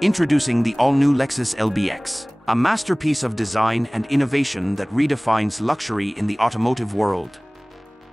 Introducing the all-new Lexus LBX, a masterpiece of design and innovation that redefines luxury in the automotive world.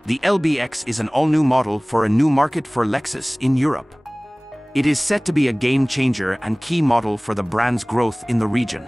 The LBX is an all-new model for a new market for Lexus in Europe. It is set to be a game-changer and key model for the brand's growth in the region.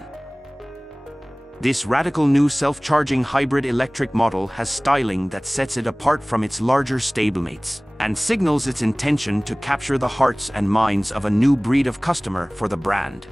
This radical new self-charging hybrid electric model has styling that sets it apart from its larger stablemates and signals its intention to capture the hearts and minds of a new breed of customer for the brand.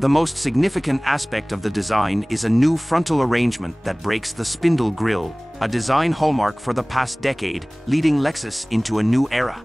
The most significant aspect of the design is a new frontal arrangement that breaks the spindle grille, a design hallmark for the past decade, leading Lexus into a new era.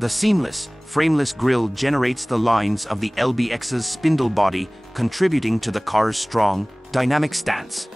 The seamless, frameless grille generates the lines of the LBX's spindle body, contributing to the car's strong, dynamic stance.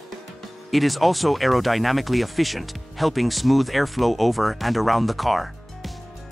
It is also aerodynamically efficient, helping smooth airflow over and around the car.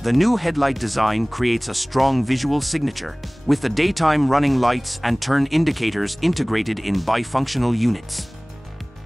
The new headlight design creates a strong visual signature, with the daytime running lights and turn indicators integrated in bifunctional units.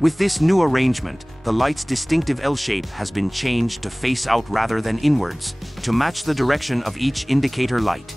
With this new arrangement, the light's distinctive L-shape has been changed to face out rather than inwards, to match the direction of each indicator light.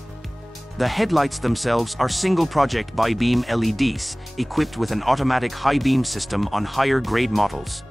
The headlights themselves are single-project bi-beam LEDs, equipped with an automatic high-beam system on higher-grade models.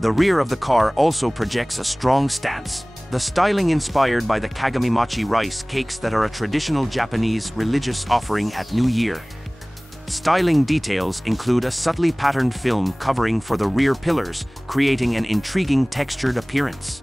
The rear of the car also projects a strong stance, the styling inspired by the kagami-mochi rice cakes that are a traditional Japanese religious offering at New Year. Styling details include a subtly patterned film covering for the rear pillars, creating an intriguing textured appearance.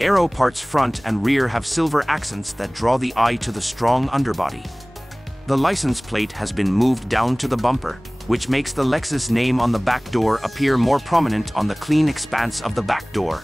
Aero parts front and rear have silver accents that draw the eye to the strong underbody. The license plate has been moved down to the bumper, which makes the Lexus name on the back door appear more prominent on the clean expanse of the back door.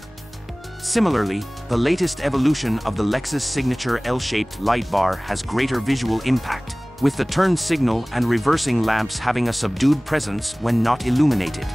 Similarly, the latest evolution of the Lexus signature L-shaped light bar has greater visual impact, with the turn signal and reversing lamps having a subdued presence when not illuminated.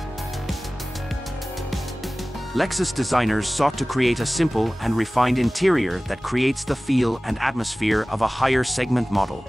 Lexus designers sought to create a simple and refined interior that creates the feel and atmosphere of a higher segment model.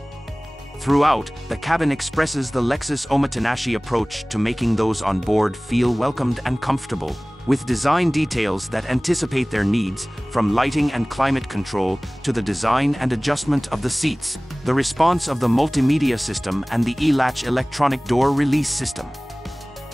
Throughout, the cabin expresses the Lexus Omotenashi approach to making those on board feel welcomed and comfortable, with design details that anticipate their needs, from lighting and climate control to the design and adjustment of the seats, the response of the multimedia system and the e-latch electronic door release system.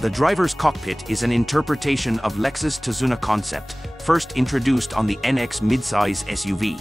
The driver's cockpit is an interpretation of Lexus Tazuna concept, first introduced on the NX midsize SUV.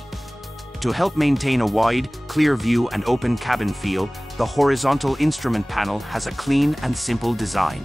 To help maintain a wide, clear view and open cabin feel, the horizontal instrument panel has a clean and simple design.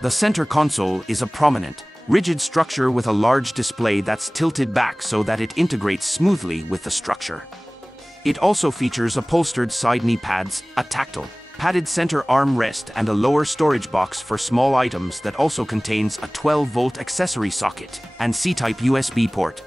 The center console is a prominent, rigid structure with a large display that's tilted back so that it integrates smoothly with the structure. It also features upholstered side knee pads, a tactile, padded center armrest and a lower storage box for small items that also contains a 12-volt accessory socket and C-type USB port.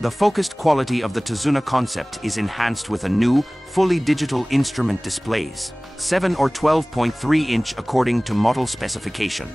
The focused quality of the Tazuna concept is enhanced with a new, fully digital instrument displays, 7 or 12.3 inch according to model specification.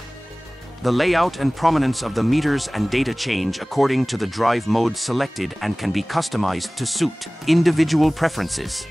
The layout and prominence of the meters and data change according to the drive mode selected and can be customized to suit individual preferences.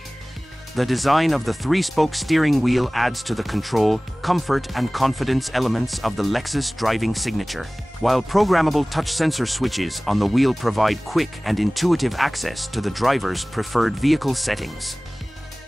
The design of the three-spoke steering wheel adds to the control, comfort and confidence elements of the Lexus driving signature, while programmable touch sensor switches on the wheel provide quick and intuitive access to the driver's preferred vehicle settings.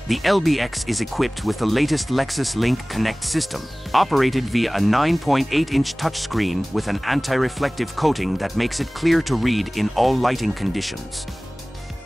The LBX is equipped with the latest Lexus Link Connect system, operated via a 9.8-inch touchscreen with an anti-reflective coating that makes it clear to read in all lighting conditions.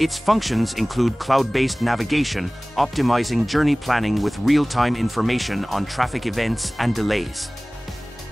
Its functions include cloud-based navigation, optimizing journey planning with real-time information on traffic events and delays.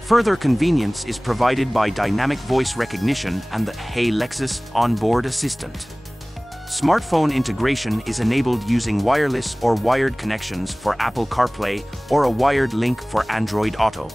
Further convenience is provided by dynamic voice recognition and the Hey Lexus onboard assistant. Smartphone integration is enabled using wireless or wired connections for Apple CarPlay or a wired link for Android Auto.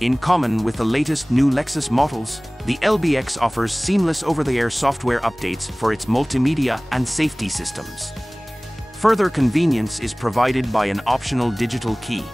In common with the latest new Lexus models, the LBX offers seamless over-the-air software updates for its multimedia and safety systems. Further convenience is provided by an optional digital key,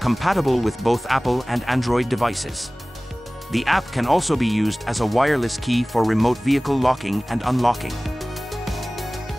compatible with both Apple and Android devices. The app can also be used as a wireless key for remote vehicle locking and unlocking.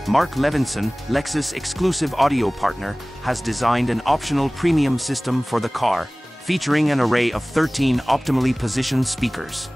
Mark Levinson, Lexus exclusive audio partner, has designed an optional premium system for the car, featuring an array of 13 optimally positioned speakers.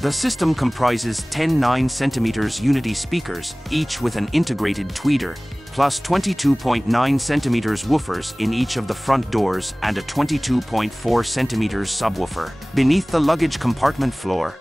The system comprises 10 9cm Unity speakers, each with an integrated tweeter, plus 22.9 cm woofers in each of the front doors and a 22.4 cm subwoofer. Beneath the luggage compartment floor,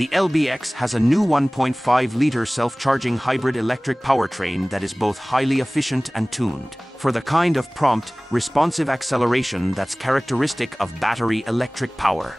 the LBX has a new 1.5-liter self-charging hybrid electric powertrain that is both highly efficient and tuned for the kind of prompt, responsive acceleration that's characteristic of battery electric power.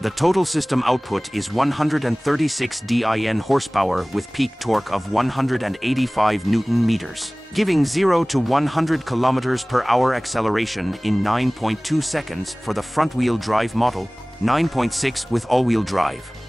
The total system output is 136 DIN horsepower with peak torque of 185 newton meters, giving 0 to 100 kilometers per hour acceleration in 9.2 seconds for the front-wheel drive model, 9.6 with all-wheel drive.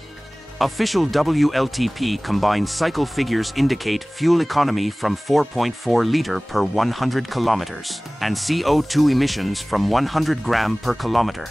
Official WLTP combined cycle figures indicate fuel economy from 4.4 liter per 100 kilometers and CO2 emissions from 100 gram per kilometer.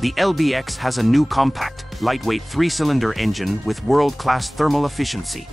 The LBX has a new compact, lightweight three-cylinder engine with world-class thermal efficiency.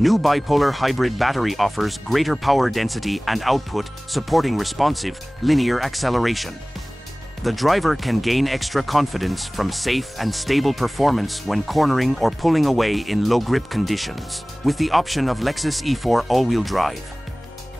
New bipolar hybrid battery offers greater power density and output, supporting responsive, linear acceleration the driver can gain extra confidence from safe and stable performance when cornering or pulling away in low-grip conditions, with the option of Lexus E4 all-wheel drive.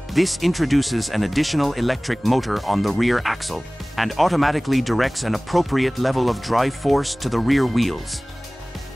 This introduces an additional electric motor on the rear axle and automatically directs an appropriate level of drive force to the rear wheels.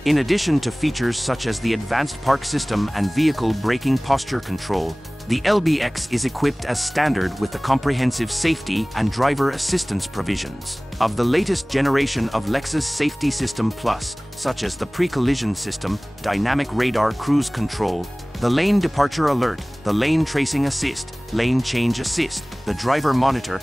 In addition to features such as the advanced park system and vehicle braking posture control, the LBX is equipped as standard with the comprehensive safety and driver assistance provisions of the latest generation of Lexus Safety System Plus, such as the pre-collision system, dynamic radar cruise control, the lane departure alert, the lane tracing assist, lane change assist, the driver monitor,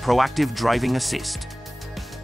proactive driving assist.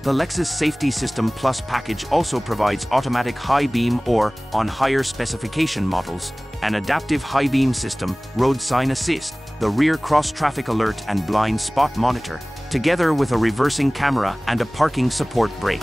The Lexus Safety System Plus package also provides automatic high beam or, on higher specification models, an adaptive high beam system, road sign assist, the rear cross traffic alert and blind spot monitor, together with a reversing camera and a parking support brake.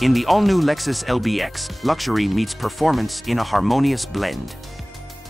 In the all-new Lexus LBX, luxury meets performance in a harmonious blend.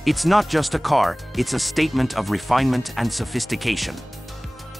It's not just a car, it's a statement of refinement and sophistication.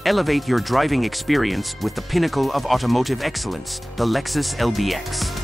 Elevate your driving experience with the pinnacle of automotive excellence, the Lexus LBX.